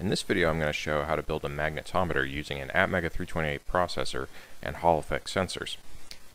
In this video I'm going to show how to build a magnetometer using an Atmega 328 processor and Hall effect sensors.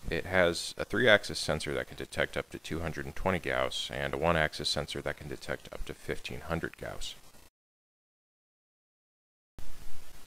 It has a 3-axis sensor that can detect up to 220 Gauss and a 1-axis sensor that can detect up to 1500 Gauss.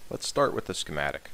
Let's start with the schematic.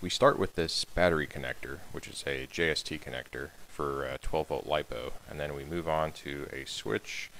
We start with this battery connector, which is a JST connector for a 12 volt LiPo, and then we move on to a switch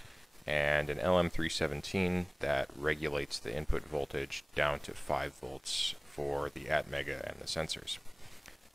and an LM317 that regulates the input voltage down to 5 volts for the Atmega and the sensors.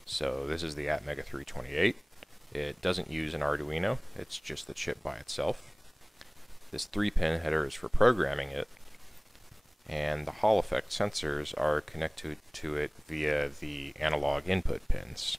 So this is the Atmega 328. It doesn't use an Arduino, it's just the chip by itself. This 3-pin header is for programming it, and the Hall effect sensors are connected to it via the analog input pins.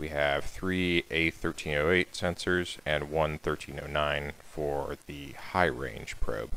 We have three A1308 sensors and one 1309 for the high range probe.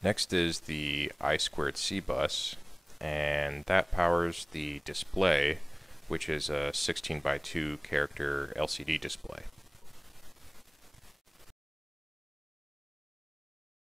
Next is the I2C bus, and that powers the display, which is a 16 by 2 character LCD display.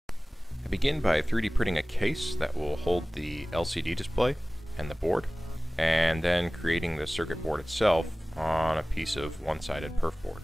I begin by 3D printing a case that will hold the LCD display and the board and then creating the circuit board itself on a piece of one-sided perf board.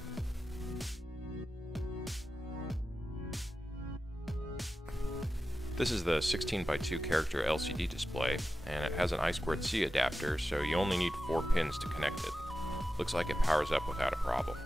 This is the 16 by 2 character LCD display, and it has an I2C adapter, so you only need four pins to connect it. Looks like it powers up without a problem.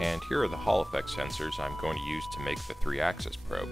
And here are the Hall effect sensors I'm going to use to make the 3-axis probe.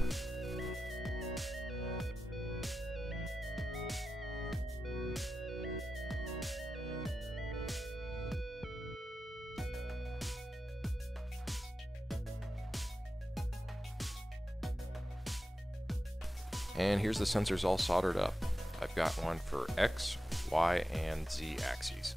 And here's the sensors all soldered up. I've got one for X, Y, and Z axes.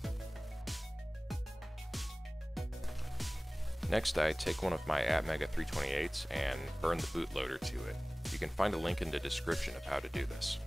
Next I take one of my Atmega 328s and burn the bootloader to it. You can find a link in the description of how to do this.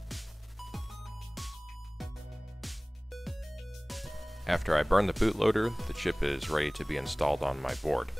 After I burn the bootloader, the chip is ready to be installed on my board.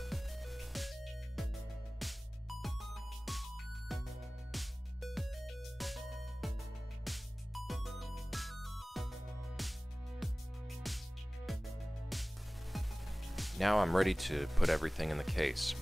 Now I'm ready to put everything in the case.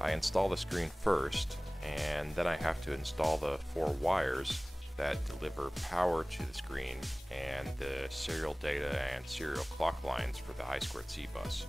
I install the screen first, and then I have to install the four wires that deliver power to the screen and the serial data and serial clock lines for the I2C bus.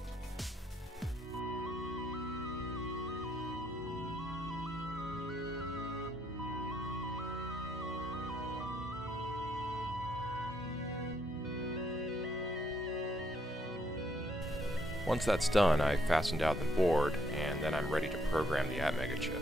Once that's done, I fasten down the board, and then I'm ready to program the Atmega chip.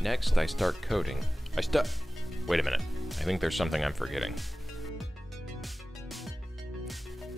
Next, I start coding. I stu- Wait a minute. I think there's something I'm forgetting.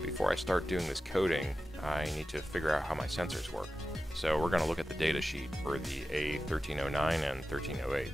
Before I start doing this coding, I need to figure out how my sensors work. So we're going to look at the datasheet for the A1309 and 1308.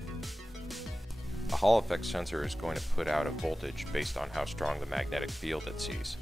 A Hall effect sensor is going to put out a voltage based on how strong the magnetic field it sees.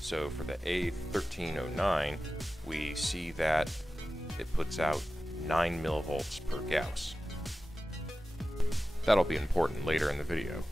So for the A1309, we see that it puts out 9 millivolts per Gauss. That'll be important later in the video.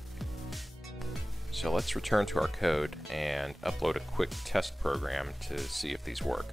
So let's return to our code and upload a quick test program to see if these work.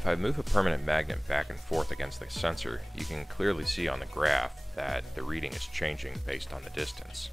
If I move a permanent magnet back and forth against the sensor, you can clearly see on the graph that the reading is changing based on the distance.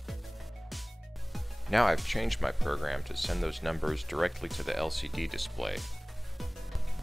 Now I've changed my program to send those numbers directly to the LCD display.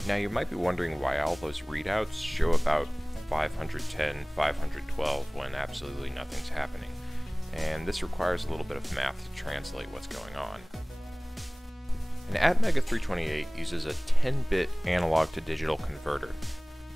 Now you might be wondering why all those readouts show about 510, 512 when absolutely nothing's happening, and this requires a little bit of math to translate what's going on. An Atmega 328 uses a 10-bit analog to digital converter,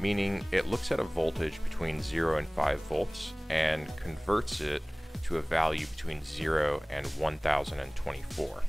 meaning it looks at a voltage between 0 and 5 volts and converts it to a value between 0 and 1024.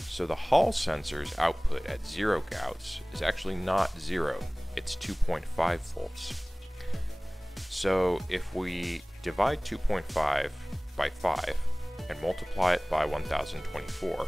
So the Hall sensor's output at 0 Gauss is actually not 0, it's 2.5 volts. So if we divide 2.5 by 5 and multiply it by 1024,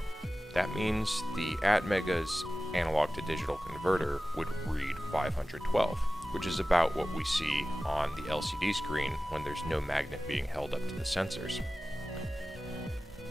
that means the Atmega's analog to digital converter would read 512, which is about what we see on the LCD screen when there's no magnet being held up to the sensors.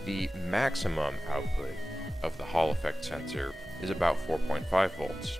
The maximum output of the Hall effect sensor is about 4.5 volts,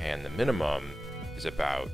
and the minimum is about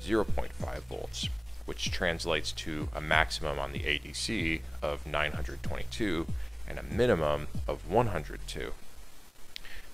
0.5 volts, which translates to a maximum on the ADC of 922 and a minimum of 102.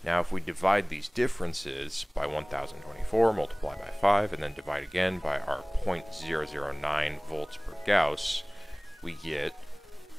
Now if we divide these differences by 1024, multiply by 5, and then divide again by our 0.009 volts per Gauss, we get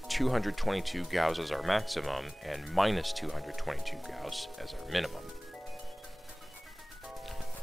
222 Gauss as our maximum and minus 222 Gauss as our minimum.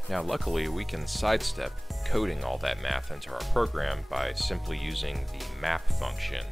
Now luckily we can sidestep coding all that math into our program by simply using the map function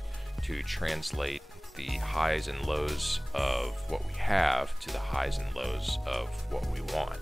to translate the highs and lows of what we have to the highs and lows of what we want.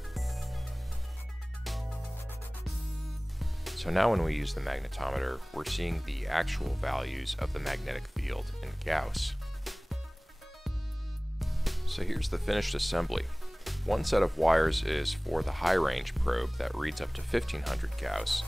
So now when we use the magnetometer, we're seeing the actual values of the magnetic field in Gauss. So here's the finished assembly. One set of wires is for the high range probe that reads up to 1500 Gauss,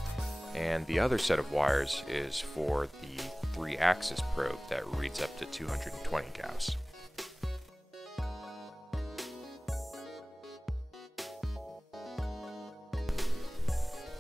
and the other set of wires is for the 3 axis probe that reads up to 220 Gauss.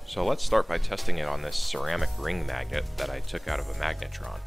So let's start by testing it on this ceramic ring magnet that I took out of a magnetron.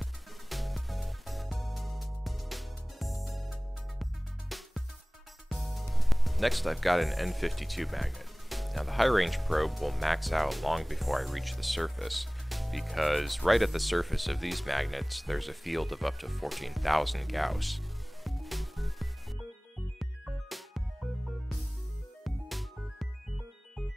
Next I've got an N52 magnet. Now the high range probe will max out long before I reach the surface, because right at the surface of these magnets there's a field of up to 14,000 Gauss.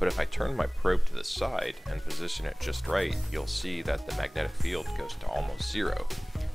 But if I turn my probe to the side and position it just right, you'll see that the magnetic field goes to almost zero.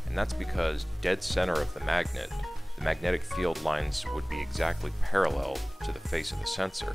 And that's because dead center of the magnet, the magnetic field lines would be exactly parallel to the face of the sensor.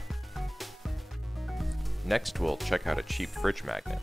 Next we'll check out a cheap fridge magnet.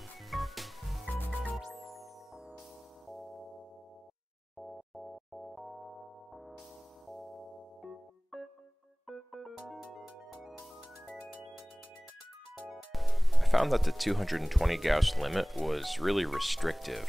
I found that the 220 Gauss limit was really restrictive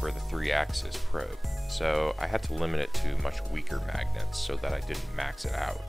for the 3-axis probe, so I had to limit it to much weaker magnets so that I didn't max it out.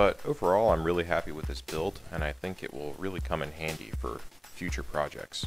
But overall I'm really happy with this build and I think it will really come in handy for future projects.